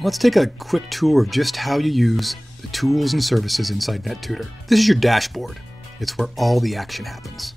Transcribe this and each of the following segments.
Let's take a quick tour of just how you use the tools and services inside NetTutor. This is your dashboard. It's where all the action happens.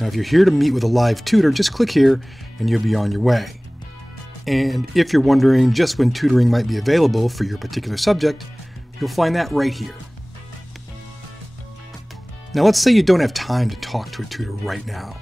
Now if you're here to meet with a live tutor, just click here and you'll be on your way. And if you're wondering just when tutoring might be available for your particular subject, you'll find that right here. Now let's say you don't have time to talk to a tutor right now.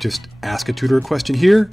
Just ask a tutor a question here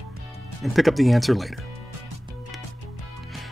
and pick up the answer later.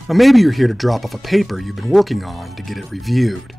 Now maybe you're here to drop off a paper you've been working on to get it reviewed.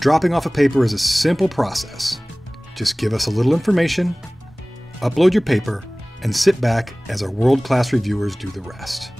Dropping off a paper is a simple process. Just give us a little information, upload your paper, and sit back as our world-class reviewers do the rest.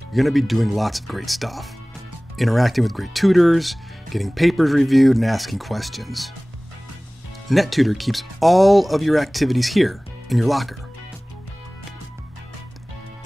You're going to be doing lots of great stuff. Interacting with great tutors, getting papers reviewed, and asking questions. NetTutor keeps all of your activities here in your locker.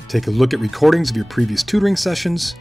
Take a look at recordings of your previous tutoring sessions,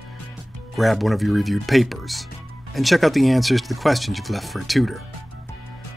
grab one of your reviewed papers, and check out the answers to the questions you've left for a tutor.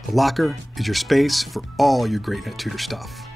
The locker is your space for all your great Tutor stuff.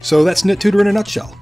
So that's NetTutor in a nutshell.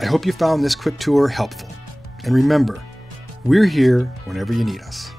I hope you found this quick tour helpful. And remember, we're here whenever you need us.